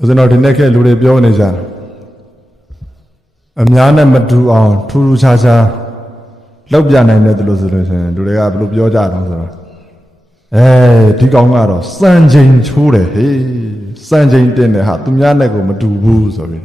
ဦးဇင်းတော်ဒီနေ့ခေတ်လူတွေပြောနေကြတယ်အများနဲ့မတူအောင်ထူးထူးခြားခြားလောက်ပြနိုင်တယ်လို့ဆိုလို့ရှိရင်လူတွေကဘယ်လိုပြောကြတော့ဆိုတော့အဲဒီကောင်ကတော့စံချိန်ချိုးတယ်ဟေးစံချိန်တင်တယ်ဟာသူများနဲ့ကိုမတူဘူးဆိုပြီး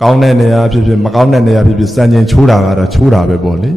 ကောင်းတဲ့နေရာဖြစ်ဖြစ်မကောင်းတဲ့နေရာဖြစ်ဖြစ်စံချိန်ချိုးတာကတော့ချိုးတာပဲပေါ့လေ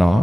နော်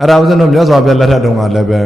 အဲ့ဒါဦးဇင်းတို့မြတ်စွာဘုရားလက်ထက်တုန်းကလည်းပဲ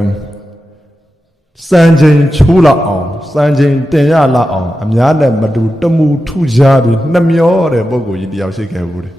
စံချိန်ချိုးလောက်အောင်စံချိန်တင်ရလောက်အောင်အများနဲ့မတူတမူထုကြပြီးနှမျောတဲ့ပုံကိုကြီးတယောက်ရှိခဲ့ဘူးတဲ့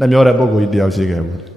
နှမျောတဲ့ပုံကိုကြီးတယောက်ရှိခဲ့ဘူးတဲ့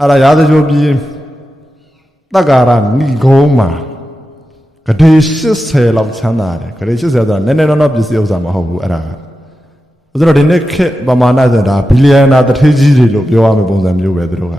အဲ့ဒါရာဇကြိုပြည်တက္ကာရဏီကုန်းမှာဂဒေ80လောက်ချမ်းသာတယ်ဂဒေ80ဆိုတာနည်းနည်းတော့တော့ပစ္စည်းဥစ္စာမဟုတ်ဘူးအဲ့ဒါကဆိုတော့ဒီနေ့ခေတ်ပမာဏဆိုတာဘီလီယံနာတထေးကြီးတွေလို့ပြောရမယ့်ပုံစံမျိုးပဲသူတို့က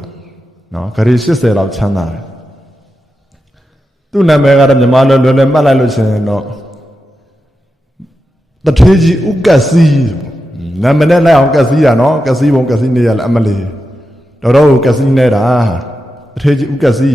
နော်ဂဒေ80လောက်ချမ်းသာတယ် သူ့နာမည်ကတော့မြန်မာလိုလွယ်လွယ်မှတ်လိုက်လို့ရှိရင်တော့တထေးကြီးဥက္ကစီနာမည်နဲ့လိုက်အောင်ကစီတာနော်ကစီဘုံကစီနေရလဲအမလီတော်တော်ကစီနေတာတထေးကြီးဥက္ကစီ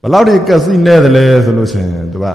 ဘယ်လောက်ဒီကစီနေတယ်လဲဆိုလို့ရှိရင်သူက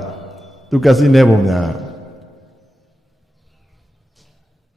သူကစီနေပုံများ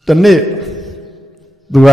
တနေ့သူက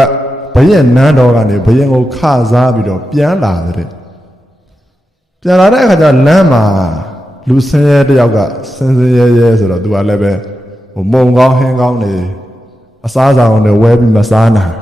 ဘရင်နန်းတော်ကနေဘရင်ကိုခစားပြီးတော့ပြန်လာတဲ့ ပြန်လာတဲ့အခါကျလမ်းမှာလူဆင်းရဲတယောက်ကဆင်းဆင်းရဲရဲဆိုတော့သူကလည်းပဲဟိုမုံကောင်းဟင်းကောင်းနေအစားအစာတွေဝဲပြီးမစားနိုင်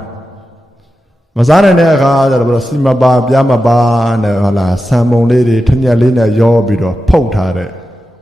မစားနိုင်တဲ့အခါကျတော့ဘယ်လိုစီမပါပြားမပါနဲ့ဟလာဆံမုံလေးတွေထညက်လေးနဲ့ရောပြီးတော့ဖုတ်ထားတဲ့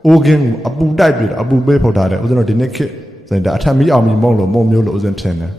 အိုးကင်းအပူတိုက်ပြီးတော့အပူပေးဖုတ်ထားတဲ့ဦးဇင်းတို့ဒီနေ့ခေတ်စင်တာအထက်မီအောင်မီမုံလို့မုံမျိုးလို့ဦးဇင်းထင်တယ်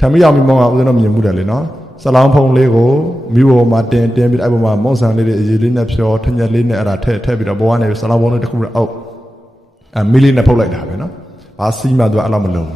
ထမီအောင်မီမုံကဦးဇင်းတို့မြင်မှုတယ်လေနော် ဆလောင်းဖုံလေးကိုမိဘမှာတင်တင်ပြီးအဲ့ပေါ်မှာမုံဆန်လေးတွေအရေးလေးနဲ့ဖြောထညက်လေးနဲ့အဲ့ဒါထည့်ထည့်ပြီးတော့ဘဝနဲ့ဆလောင်းဖုံလေးတစ်ခုနဲ့အောက်အမီလေးနဲ့ဖုတ်လိုက်တာပဲနော်ဘာစီးမှသူအဲ့လိုမလုံး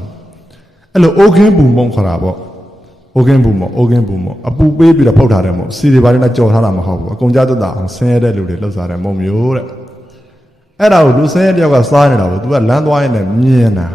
အဲ့လိုအိုးကင်းပူမုံခေါ်တာပေါ့အိုကင်းဘူးမအိုကင်းဘူးမအပူပေးပြီးတော့ဖုတ်ထားတယ်မို့စီဒီဘာတွေနဲ့ကြော်ထားတာမဟုတ်ဘူးအကုန်ကြသက်တာအောင်ဆင်းရဲတဲ့လူတွေလှုပ်စားတယ်မုံမျိုးတဲ့အဲ့ဒါကိုလူဆင်းရဲတယောက်ကစားနေတာကို तू ကလမ်းသွားရင်လည်းမြင်တာ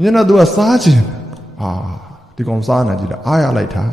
မြင်တော့ तू ကစားချင်တယ်အာ ဒီကောင်စားနေကြည့်တာအားရလိုက်တာ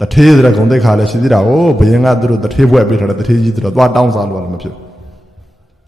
တထေးတဲ့ဂုံတိတ်ခါလည်းရှိသေးတာကိုဘယင်ကသူတို့တထေးဘွဲ့ပေးထားတဲ့တထေးကြီးသူတို့သွားတောင်းစားလို့လည်းမဖြစ်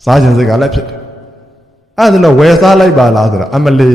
စားချင်စိတ်ကလည်းဖြစ်တယ်အဲ့ဒါလို့ဝယ်စားလိုက်ပါလားဆိုတော့အမလီ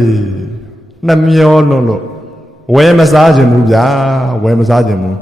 နှမျောလွန်းလို့ဝဲမစားခြင်းဘူးဗျာဝဲမစားခြင်းဘူး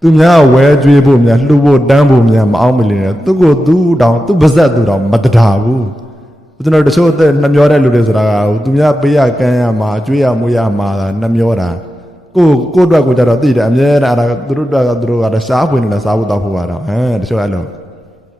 သူများဝဲကြွေးဖို့များလှူဖို့တန်းဖို့များမအောင်မလင်းနဲ့သူကိုသူတောင်သူပါဇက်သူတောင်မတတာဘူး ကျွန်တော်တချို့အသက်နှမျောတဲ့လူတွေဆိုတာကသူများပေးရကမ်းရမှာကြွေးရမွေးရမှာနှမျောတာကိုကိုအတွက်ကိုကြတော့သိတယ်အမြဲတမ်းအဲ့ဒါသူတို့အတွက်ကသူတို့ကတော့ရှားဖွင့်နေတာစားဖို့တောက်ဖို့ပါတော့ဟမ်တချို့အဲ့လို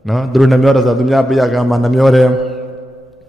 နော်သူတို့နှမျောတယ်ဆိုတော့သူများပေးရကမ်းမှာနှမျောတယ်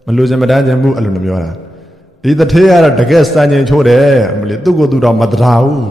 မလို့စမတန်းခြင်းမှုအဲ့လိုနှမျောတာဒီတထေးကတော့တကယ်စံချိန်ချိုးတယ်မလေးသူ့ကိုယ်သူတော့မတရာဘူး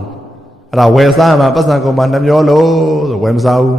အဲ့ဒါဝယ်စားမှာပတ်စံကုန်မှာနှမျောလို့ဆိုဝယ်မစားဘူး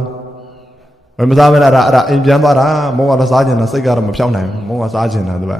ဝယ်မစားမဲအဲ့ဒါအဲ့ဒါအိမ်ပြန်သွားတာမုံကတော့စားကျင်တာစိတ်ကတော့မဖြောင်းနိုင်ဘူးမုံကစားကျင်တာသူက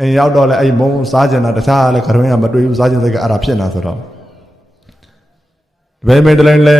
အိမ်ရောက်တော့လဲအဲ့မုံစားကျင်တာတခြားလဲခရွင်းကမတွေ့ဘူးစားကျင်စိတ်ကအဲ့ဒါဖြစ်နေတာဆိုတော့ဘယ်မင်းတလဲလဲ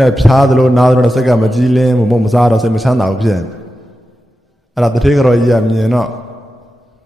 နဲ့ဖြားသလိုနားသလိုနဲ့စိတ်ကမကြည်လင်းမုံမစားတော့စိတ်မချမ်းသာဘူးဖြစ်အဲ့ဒါတထေးကတော့ကြီးကမြင်တော့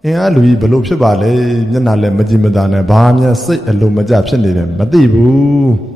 အင်းအားလူကြီးဘလို့ဖြစ်ပါလဲမျက်နှာလည်းမကြည်မသာနဲ့ဘာမှစိတ်အလိုမကျဖြစ်နေတယ်မသိဘူး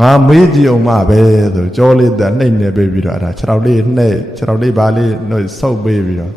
ငါမေးကြည့်အောင်မပဲဆိုကြောလေးတက်နှိမ့်နေပေးပြီးတော့အဲ့ဒါခြေထောက်လေးနှိမ့်ခြေထောက်လေးပါလေးနှုတ်ဆုပ်ပေးပြီးတော့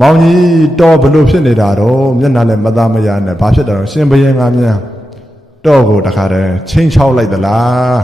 မောင်ကြီးတော့ဘလို့ဖြစ်နေတာတော့မျက်နှာလည်းမသားမရနဲ့ဘာဖြစ်တာတော့ရှင်ဘရင်ကမြန်တော့ကိုတခါတည်းချင်းချောက်လိုက်သလား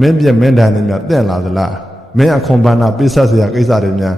မင်းပြက်မင်းတန်နေမြတင့်လာသလားမင်းအခွန်ပန်းနာပိဆက်စရာကိစ္စတွေများ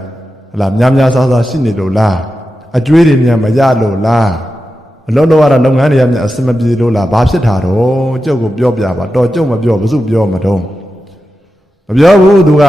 ဟလာများများဆားဆားရှိနေလို့လားအကျွေးတွေမြန်မရလို့လား အလုံးလုံးရတာလုပ်ငန်းတွေကမြန်အဆင်မပြေလို့လားဘာဖြစ်တာတော့ကျုပ်ကိုပြောပြပါတော်ကျုပ်မပြောဘုစုပြောမတော့မပြောဘူးသူက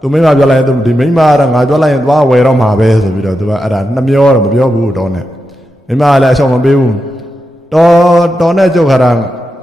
သူမိမပြောလိုက်ရင်သူဒီမိမကငါပြောလိုက်ရင်သွားဝယ်တော့မှာပဲဆိုပြီးတော့သူကအဲ့ဒါနှမျောတော့မပြောဘူးတော့နဲ့မိမကလည်းအရှောင်မပေးဘူးတော်တော်နဲ့ကျုပ်ခါတာ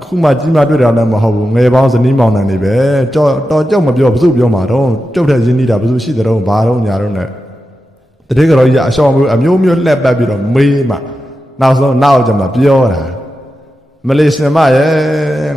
ခုမှကြီးမှတွေ့တာလည်းမဟုတ်ဘူးငယ်ပေါင်းဇနီးမောင်နှံနေပဲတော်တော်ကျုပ်မပြောဘုစုပြောမှာတော့ကျုပ်ထက်ရင်းနှီးတာဘုစုရှိတဲ့တော့ဘာတော့ညာတော့နဲ့တတိကတော်ကြီးကအရှောင်မျိုးအမျိုးမျိုးလှက်ပတ်ပြီးတော့မေးမှ နောက်ဆုံးနောက်ကျမှပြောတာမလေးရှင်မရဲ့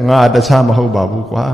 ငါတခြားမဟုတ်ပါဘူးကွာ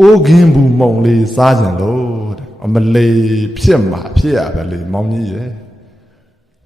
အိုးကင်းဘူးမုံလေးစားကြံလို့တဲ့အမလေးဖြစ်မှာဖြစ်ရပဲလေမောင်ကြီးရဲ့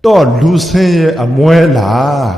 တော့လူဆင်းရဲ့အမွဲလား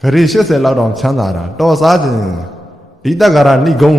ဂရီ80လောက်တောင်ချမ်းသာတာတော်စားခြင်းဒီတက္ကရာဏိကုံ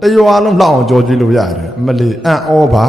တရွာလုံးလှအောင်ကြော်ကြည့်လို့ရတယ်အမလေးအံ့ဩပါ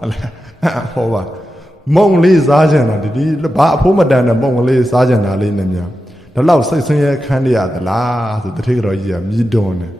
ဟဲ့လားအံ့ဩပါ မုံလေးစားကြတာဒီဒီဘာအဖိုးမတန်တဲ့မုံလေးစားကြတာလေးနဲ့များဒါတော့စိတ်ဆင်းရဲခန်းရရသလားဆိုတတိကတော်ကြီးကမြည်တွန်းတယ်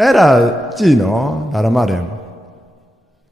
အဲ့ဒါကြည့်နော်ဓမ္မတယ်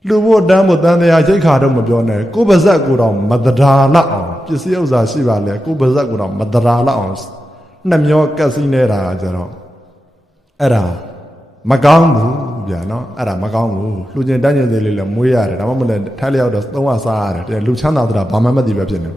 လူဖို့တန်းဖို့တန်တရားချိတ်ခါတော့မပြောနဲ့ကိုယ်ပါဇက်ကိုတော့မတရာလောက်အောင်ပစ္စည်းဥစ္စာရှိပါလေကိုယ်ပါဇက်ကိုတော့မတရာလောက်အောင်နှမျောကက်စီနေတာကြတော့အဲ့ဒါမကောင်းဘူး ဗျာနော်အဲ့ဒါမကောင်းဘူးလူချင်းတန်းကျင်သေးလေးလည်းမွေးရတယ်ဒါမှမဟုတ်လည်းထိုက်လျောက်တော့သုံးဝစားရတယ်တဲ့လူချမ်းသာတာဘာမှမသိပဲဖြစ်နေတယ်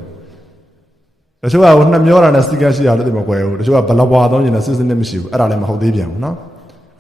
တချို့ကဟိုနှမျောတာနဲ့စီကန်းရှိရလို့သိမကွယ်ဘူးတချို့ကဘလဘွာသုံးကျင်နဲ့စစ်စစ်နဲ့မရှိဘူးအဲ့ဒါလည်းမဟုတ်သေးပြန်ဘူးနော်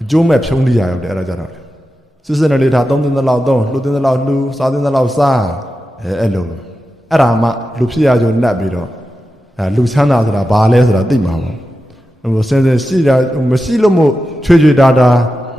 အကျိုးမဲ့ဖြုံးလိရရောက်တယ်အဲ့ဒါကြတော့စစ်စစ်နဲ့လေးထားသုံးသိန်းသလောက်သုံးလှူသိန်းသလောက်လှူစားသိန်းသလောက်စားအဲအဲ့လိုအဲ့ဒါမှလူဖြစ်ရကြုံနှက်ပြီးတော့အဲလူချမ်းသာဆိုတာဘာလဲဆိုတာသိမှာပေါ့ဟိုစင်စင်ရှိတာမရှိလို့မို့ချွေချွေတာတာ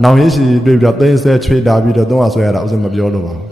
နောင်ရရှိတွေ့ပြီးတော့သိန်းဆဲချွေတာပြီးတော့သုံးရဆွဲရတာဥစဉ်မပြောလို့ပါဘူး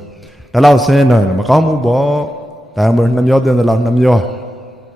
ဒါတော့ဆင်းတော့မကောင်းဘူးပေါ့ဒါမှမဟုတ်နှမျောတင်သလောက်နှမျော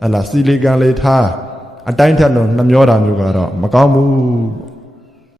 ဟလာစီလီကန်လေးထားအတိုင်းထက်လို့နှမျောတာမျိုးကတော့မကောင်းဘူး